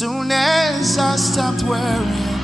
soon as I stopped worrying,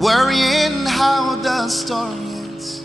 worrying how the story ends.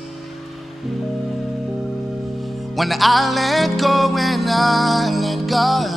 When I let go and I let God,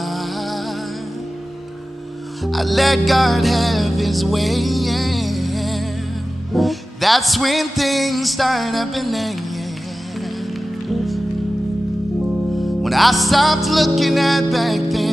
I let God have His way. yeah. That's when things start happening. yeah. When I stopped looking at back then.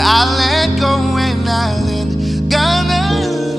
I let go and I let God,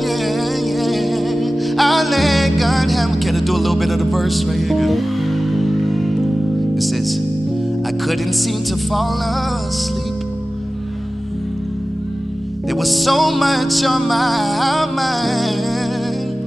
yeah, yeah. I let God have. Can I do a little bit of the verse right here? It says, I couldn't seem to fall asleep. There was so much on my mind.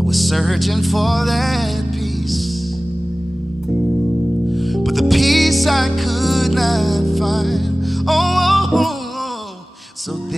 I was searching for that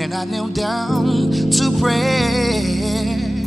then I knelt down to pray.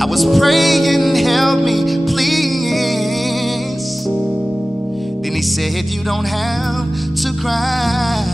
I was praying, help me, please. Then he said, You don't have to cry.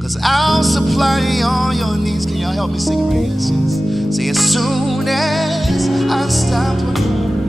Cause I'll supply all your needs. Can y'all help me sing? Sis? Say, as soon as I stop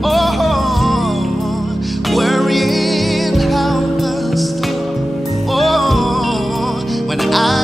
oh, worrying how the storm, oh, when I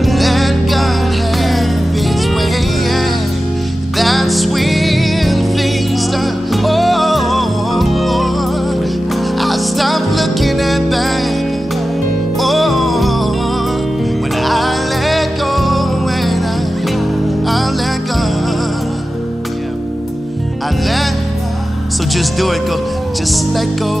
I let. So just do it. Go. Just let go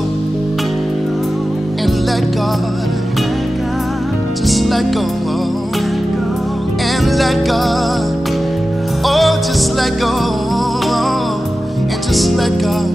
and let God. Just let go and let God. Oh, just let go and just let God.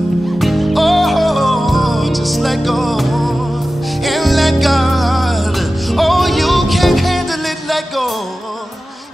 Oh, just let go and let God. Oh, you can handle it. Let go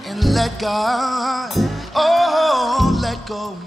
and let God. Oh, let go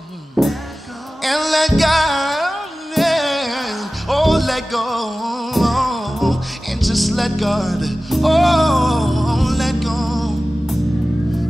let God. yeah. Oh, let go and just let God. Oh, let go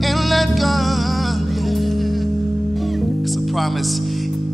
and let God. Yeah. It's a promise.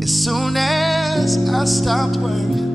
As soon as I stopped worrying,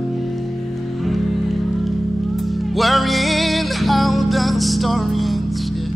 worrying how the story ends. yeah.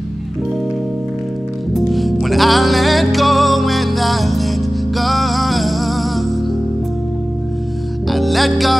When I let go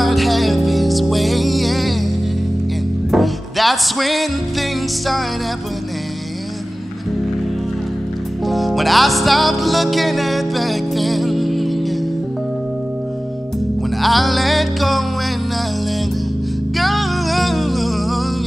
God have His way. And that's when things start happening. When I stopped looking at back then. When I let go and I let go.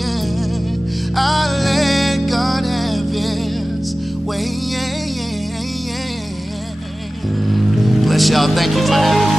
Yeah. I let God have His way. Bless y'all. Thank you for having me.